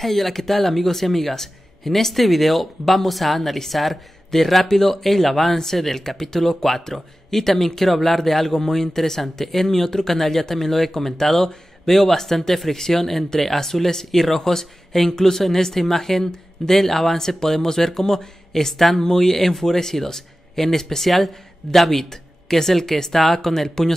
Hey, hola, ¿qué tal amigos y amigas? En este video vamos a analizar de rápido el avance del capítulo 4 y también quiero hablar de algo muy interesante. En mi otro canal ya también lo he comentado, veo bastante fricción entre azules y rojos. E incluso en esta imagen del avance podemos ver cómo están muy enfurecidos, en especial David, que es el que está con el puño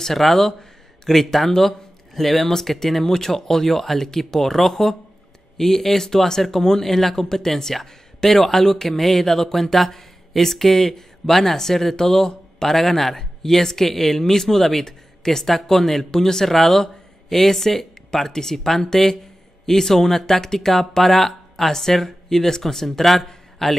cerrado, gritando, le vemos que tiene mucho odio al equipo rojo y esto va a ser común en la competencia. Pero algo que me he dado cuenta es que van a hacer de todo para ganar. Y es que el mismo David que está con el puño cerrado, ese participante hizo una táctica para hacer y desconcentrar al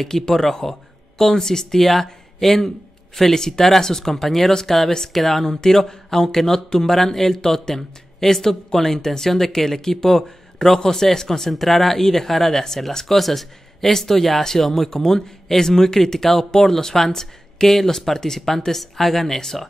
equipo rojo. Consistía en felicitar a sus compañeros cada vez que daban un tiro, aunque no tumbaran el tótem. Esto con la intención de que el equipo rojo se desconcentrara y dejara de hacer las cosas. Esto ya ha sido muy común, es muy criticado por los fans que los participantes hagan eso.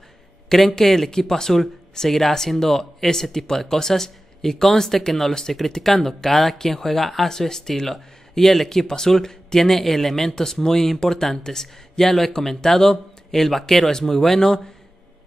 ¿Creen que el equipo azul seguirá haciendo ese tipo de cosas? Y conste que no lo estoy criticando, cada quien juega a su estilo. Y el equipo azul tiene elementos muy importantes. Ya lo he comentado, el vaquero es muy bueno,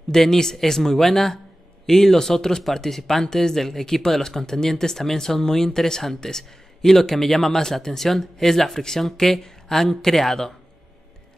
Denise es muy buena, y los otros participantes del equipo de los contendientes también son muy interesantes y lo que me llama más la atención es la fricción que han creado.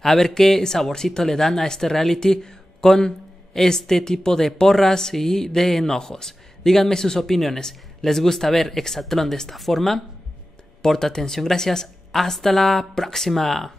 A ver qué saborcito le dan a este reality con este tipo de porras y de enojos. Díganme sus opiniones. ¿Les gusta ver Exatlón de esta forma? Porta atención, gracias. Hasta la próxima.